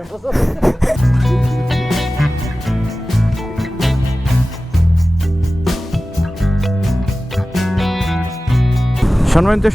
সম্মানিত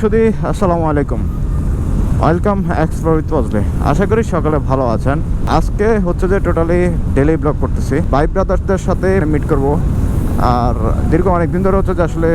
সুদী আসসালামু আলাইকুম। ওয়েলকাম এক্সপ্লোর উইথ পজলে আশা করি সকালে ভালো আছেন। আজকে হচ্ছে যে টোটালি ডেলি ব্লগ করতেছি। বাইক ব্রাদার্সদের সাথে মিট করব। আর দীর্ঘ অনেক দিন ধরে হচ্ছে যে আসলে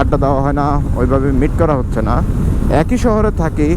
আড্ডা দেওয়া হয় না, ওইভাবে মিট করা হচ্ছে না। একই শহরে থাকি,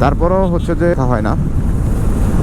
তারপরেও হচ্ছে যে হয় না।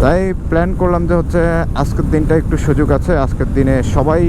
তাই প্ল্যান করলাম যে হচ্ছে আজকের দিনটা একটু সুযোগ আছে, আজকের দিনে সবাই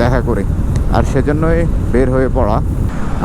দেখা করি, আর সেজন্যই বের হয়ে পড়া।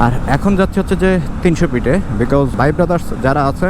আর এখন যাচ্ছে হচ্ছে যে তিনশো পিঠে বিকজ ভাই ব্রাদার্স যারা আছে,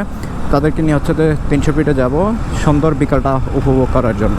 তাদেরকে নিয়ে হচ্ছে যে তিনশো পিঠে যাব, সুন্দর বিকালটা উপভোগ করার জন্য।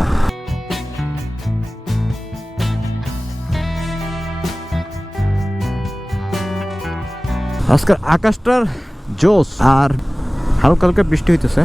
আজকের আকাশটার জোস আর হালকা হালকা বৃষ্টি হইতেছে।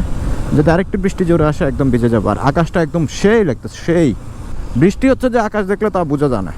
যদি আরেকটু বৃষ্টি জোরে আসে, একদম ভিজে যাব। আর আকাশটা একদম সেই লাগতেছে, সেই। বৃষ্টি হচ্ছে যে আকাশ দেখলে তা বোঝা যায় না।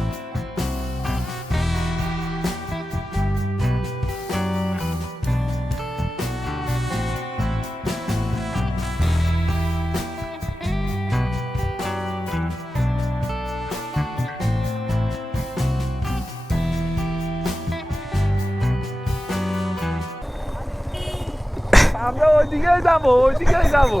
আমরা ওইদিকেই যাবো ওইদিকেই যাবো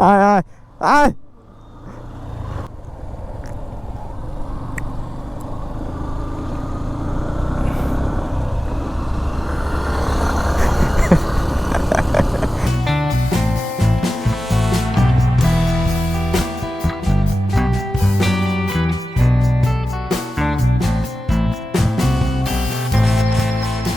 আয় আয় আয়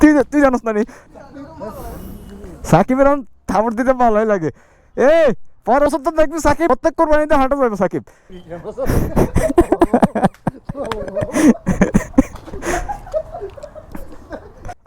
তুই তুই না থাপড় দিতে লাগে। এ পরের বছর দেখবি সাকিব প্রত্যেক কোরবানিতে হাঁটা যাবে সাকিব।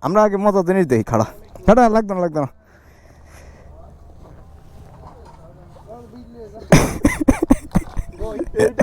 আমরা আগে মজা জিনিস দেখি, খাড়া। খাড়া লাগবে না লাগবে না।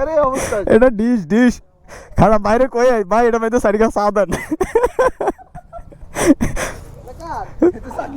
এটারই অবস্থা এটা ডিশ ডিশ খারাপ বাইরে কই আই ভাই এটা মেয়েদের সারিকা সাবধান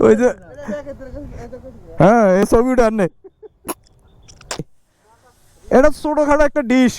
ওই যে হ্যাঁ এই ছবিটা আনে এটা ছোট খাটো একটা ডিশ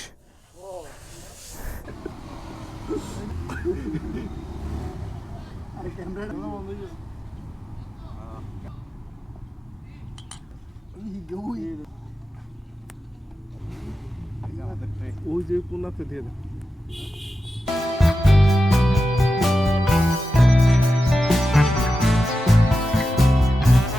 ওই যে কোনাতে দিয়ে দে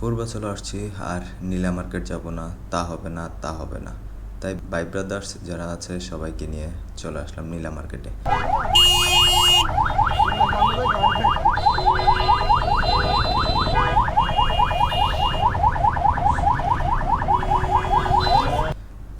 পূর্বে চলে আসছি, আর নীলা মার্কেট যাব না, তা হবে না, তা হবে না। তাই বাই ব্রাদার্স যারা আছে, সবাইকে নিয়ে চলে আসলাম নীলা মার্কেটে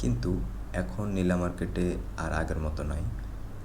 কিন্তু এখন নীলা মার্কেটে আর আগের মতো নাই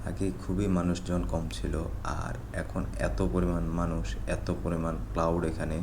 আগে খুবই মানুষজন কম ছিল আর এখন এত পরিমাণ মানুষ, এত পরিমাণ ক্লাউড এখানে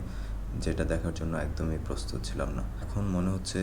যেটা দেখার জন্য একদমই প্রস্তুত ছিলাম না। এখন মনে হচ্ছে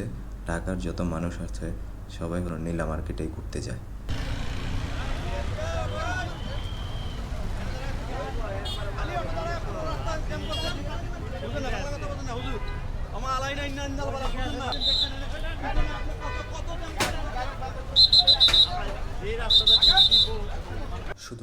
ঢাকার যত মানুষ আছে, সবাই হলো নীলা মার্কেটেই ঘুরতে যায়।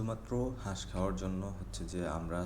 শুধুমাত্র হাঁস খাওয়ার জন্য হচ্ছে যে আমরা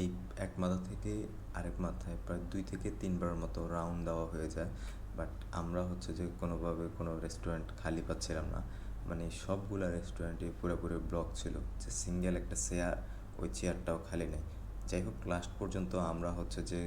এই এক মাথা থেকে আরেক মাথায় প্রায় দুই থেকে তিনবার মতো রাউন্ড দেওয়া হয়ে যায়। বাট আমরা হচ্ছে যে কোনোভাবে কোনো রেস্টুরেন্ট খালি পাচ্ছিলাম না। মানে সবগুলা রেস্টুরেন্টে পুরোপুরি ব্লক ছিল যে সিঙ্গেল একটা চেয়ার ওই চেয়ারটাও খালি নেই। যাই হোক লাস্ট পর্যন্ত আমরা হচ্ছে যে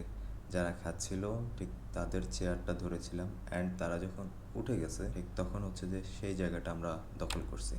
যারা খাচ্ছিল, ঠিক তাদের চেয়ারটা ধরেছিলাম অ্যান্ড তারা যখন উঠে গেছে, ঠিক তখন হচ্ছে যে সেই জায়গাটা আমরা দখল করছি।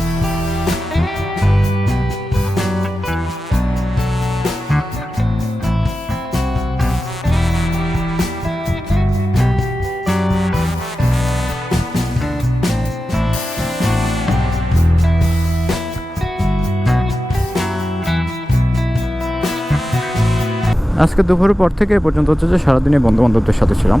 আজকে দুপুরের পর থেকে পর্যন্ত হচ্ছে যে সারাদিনে বন্ধু বান্ধবদের সাথে ছিলাম।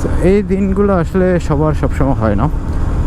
তো এই দিনগুলো আসলে সবার সবসময় হয় না।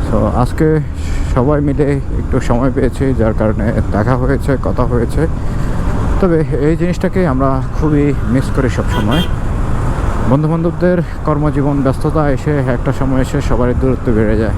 তো আজকে সবাই মিলে একটু সময় পেয়েছি, যার কারণে দেখা হয়েছে, কথা হয়েছে। তবে এই জিনিসটাকে আমরা খুবই মিস করি সবসময়। বন্ধু বান্ধবদের কর্মজীবন, ব্যস্ততা এসে একটা সময় এসে সবারই দূরত্ব বেড়ে যায়।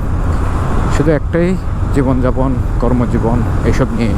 শুধু একটাই জীবনযাপন, কর্মজীবন এইসব নিয়ে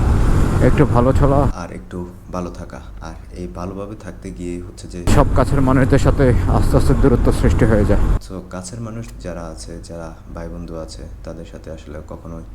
একটু ভালো চলা। আর একটু ভালো থাকা। আর এই ভালোভাবে থাকতে গিয়ে হচ্ছে যে সব কাছের মানুষদের সাথে আস্তে আস্তে দূরত্ব সৃষ্টি হয়ে যায়। সো কাছের মানুষ যারা আছে যারা ভাই বন্ধু আছে তাদের সাথে আসলে কখনোই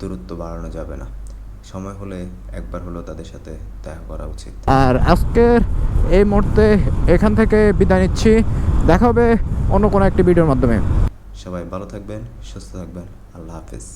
দূরত্ব বাড়ানো যাবে না। সময় হলে একবার হলেও তাদের সাথে দেখা করা উচিত। আর আজকের এই মুহূর্তে এখান থেকে বিদায় নিচ্ছি। দেখা হবে অন্য কোনো একটি ভিডিওর মাধ্যমে। সবাই ভালো থাকবেন সুস্থ থাকবেন। আল্লাহ হাফেজ।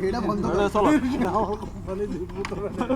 এটা বন্ধ করে চলো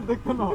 দেখতে নাও